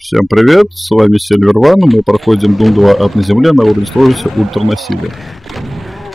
Всем привет, с вами Сильвер Ван, мы проходим Doom 2 от на земле на уровне сложности ультранасилия.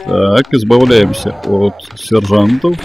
Так, избавляемся от сержантов,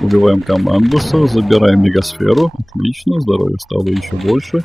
убиваем командоса, забираем мегасферу, отлично, здоровье стало еще больше.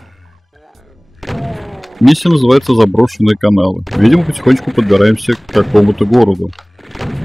Миссия называется «Заброшенные каналы». Видимо, потихонечку подбираемся к какому-то городу.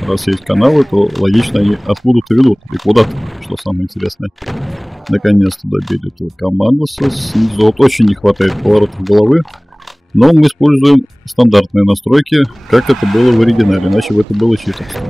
Раз есть каналы, то логично они откуда-то ведут и куда-то, что самое интересное. Наконец-то добили эту командуса. Снизу вот очень не хватает поворотов головы. Но мы используем стандартные настройки, как это было в оригинале, иначе бы это было читерство.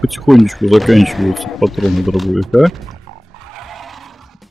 Потихонечку заканчиваются патроны дробовика.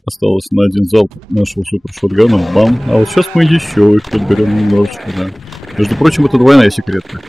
Осталось на один залп нашего супер шотгана. Бам. А вот сейчас мы еще их подберем немножечко, да. Между прочим, это двойная секретка.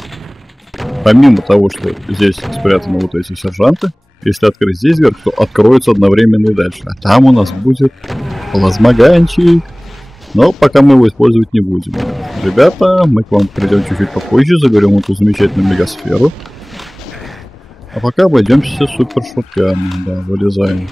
Помимо того, что здесь спрятаны вот эти сержанты, если открыть здесь дверь, то откроется одновременно и дальше. А там у нас будет плазмоганчик. Но пока мы его использовать не будем. Ребята, мы к вам придем чуть-чуть попозже, заберем эту замечательную мегасферу. А пока обойдемся супер шотками. Да, вылезаем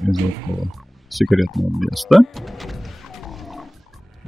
из этого секретного места.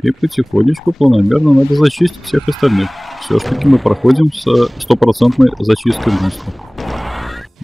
И потихонечку, планомерно надо зачистить всех остальных. Все-таки мы проходим с стопроцентной зачисткой монстров.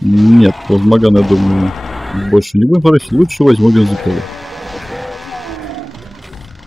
Нет, плазмоган, я думаю, больше не будем просить. Лучше возьму бензопилу.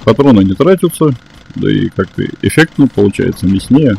Патроны не тратятся, да и как-то эффектно получается, мяснее.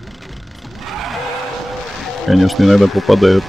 Конечно, иногда попадает.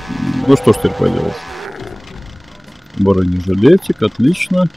Ну что ж теперь поделать. Бронежилетик, отлично.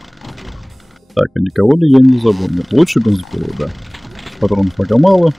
Так, а никого ли я не забыл? Нет, лучше бензопилу, да. Патронов пока мало.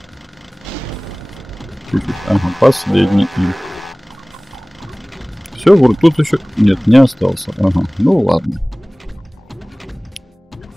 Ага, последний их. Все, вот тут еще... Нет, не остался. Ага, ну ладно.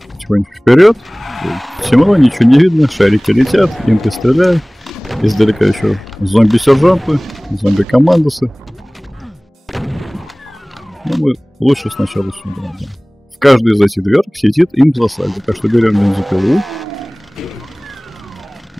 Потихонечку вперед. Темно, ничего не видно. Шарики летят, импы стреляют. Издалека еще зомби-сержанты, зомби-командосы. Ну, мы лучше сначала сюда, да. В каждой из этих дверок сидит имп засада. Так что берем бензопилу.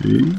И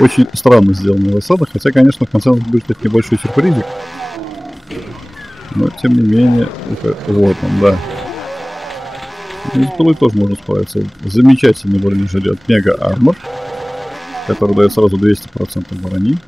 очень странно сделанная засада, хотя, конечно, в конце будет этот небольшой сюрпризик. Но, тем не менее, это... он, да. И с пилой тоже можно справиться. Замечательный бронежилет Мега Армор, который дает сразу 200% брони.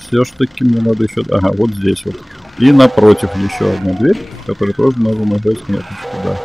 Все ж таки мне надо еще... Ага, вот здесь вот. И напротив еще одна дверь, которой тоже надо нажать кнопочку, да.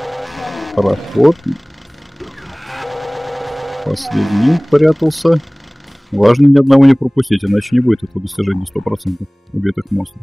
Проход. Последний прятался. Важно ни одного не пропустить, иначе не будет этого достижения 100% убитых монстров.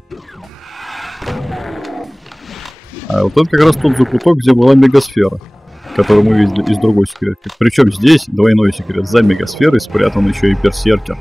А вот это как раз тот закуток, где была мегасфера, которую мы видели из другой секретки. Причем здесь двойной секрет. За мегасферой спрятан еще и берсеркер.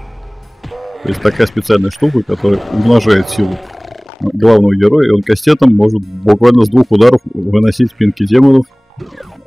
То есть такая специальная штука, которая умножает силу главного героя, и он кастетом может буквально с двух ударов выносить спинки демонов,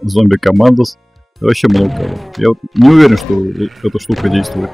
зомби-командос, вообще много кого. Я вот не уверен, что эта штука действует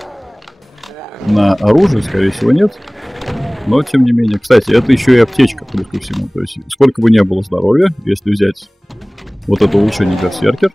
на оружие, скорее всего, нет. Но, тем не менее. Кстати, это еще и аптечка, плюс ко всему. То есть, сколько бы ни было здоровья, если взять вот это улучшение Берсеркер,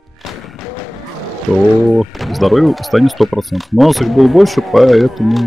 то здоровье станет 100%. Но у нас их было больше, поэтому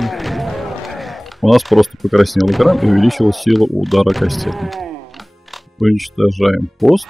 у нас просто покраснел экран и увеличилась сила удара кастетом. Уничтожаем пост.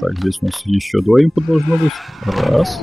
Так, здесь у нас еще два импа должно быть. Раз.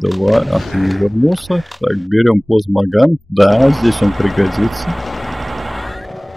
Два. А ты не вернулся. Так, берем плазмоган. Да, здесь он пригодится.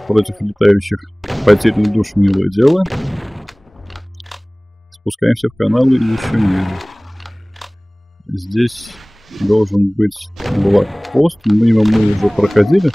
Против летающих потерянных душ милое дело. Спускаемся в каналы и еще ниже. Здесь должен быть блокпост. Мимо мы уже проходили.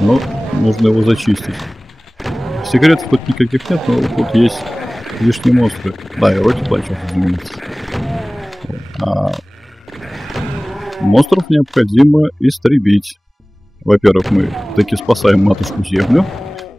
Но нужно его зачистить. Секретов тут никаких нет, но тут есть лишние монстры. Да, и роти плачет, разумеется. А монстров необходимо истребить. Во-первых, мы таки спасаем матушку Землю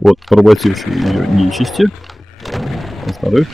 от поработившей ее нечисти. Во-вторых,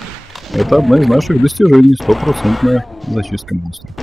это одна из наших достижений, стопроцентная зачистка монстров.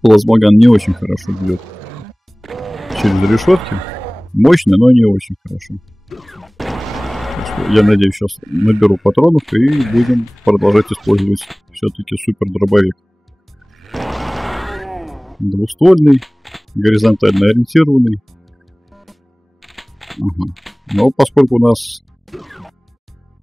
Плазмоган не очень хорошо бьет через решетки. Мощный, но не очень хорошо я надеюсь, сейчас наберу патронов и будем продолжать использовать все-таки супер дробовик. Двуствольный, горизонтально ориентированный. Ага. Но поскольку у нас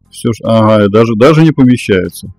Все ж, ага, даже, даже не помещается.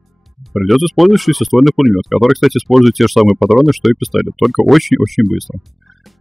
Придется использовать шестиствольный пулемет, который, кстати, использует те же самые патроны, что и пистолет, только очень-очень быстро.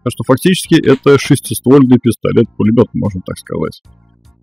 Так что фактически это шестиствольный пистолет-пулемет, можно так сказать.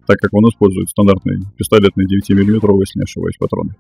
Так как он использует стандартные пистолетные 9-мм, если не ошибаюсь, патроны.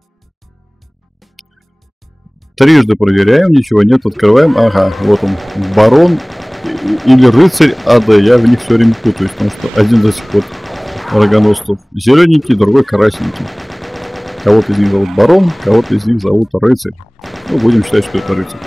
Трижды проверяем, ничего нет, открываем. Ага, вот он, барон или рыцарь АД. Я в них все время путаюсь, потому что один до сих пор рогоносцев зелененький, другой красненький. Кого-то из них зовут барон, кого-то из них зовут рыцарь. Ну, будем считать, что это рыцарь.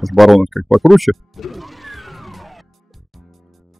Уж барон как покруче.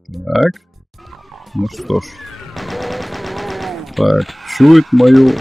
Так. Ну что ж. Так, чует мое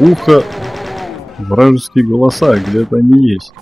ухо вражеские голоса, где-то они есть.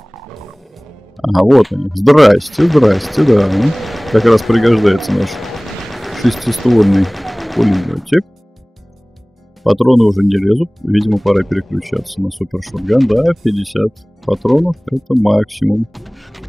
Ага, вот они. Здрасте, здрасте, да. Как раз пригождается наш шестиствольный пулеметик. Патроны уже не лезут. Видимо, пора переключаться на супер шотган. Да, 50 патронов это максимум,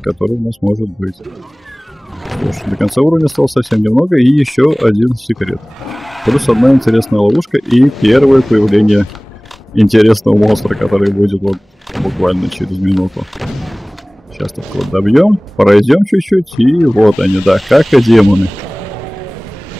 который у нас может быть. Ж, до конца уровня осталось совсем немного. И еще один секрет. Плюс одна интересная ловушка и первое появление интересного монстра, который будет вот буквально через минуту. Сейчас только вот добьем, пройдем чуть-чуть, и вот они, да, как и демоны.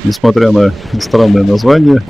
Несмотря на странное название,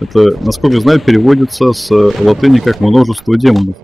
это, насколько я знаю, переводится с латыни как множество демонов.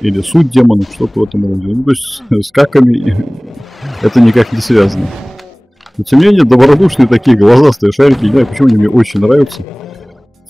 Или суть демонов, что-то в этом роде. Ну, то есть с каками это никак не связано. Но тем не менее, добродушные такие глазастые шарики, не знаю, почему они мне очень нравятся.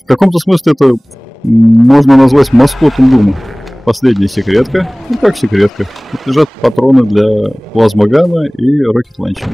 В каком-то смысле это можно назвать маскотом Дума. Последняя секретка. Ну как секретка. Тут лежат патроны для плазмогана и рокет ланчера.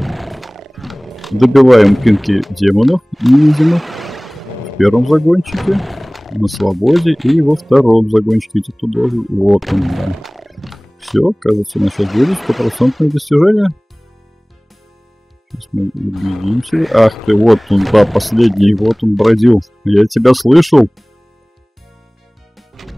Добиваем пинки демонов невидимых. В первом загончике. На свободе. И во втором загончике. Где тут должен... Вот он, да. Все, кажется, у нас сейчас будет стопроцентное достижение. Мы убедимся. Ах ты, вот он, да, последний, вот он бродил. Я тебя слышал.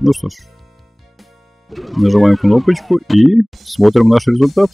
Ну что ж. Нажимаем кнопочку и смотрим наш результат.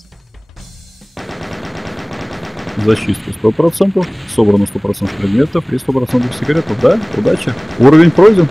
Зачистка 100%, собрано 100% предметов и 100% секретов. Да, удачи. Уровень пройден.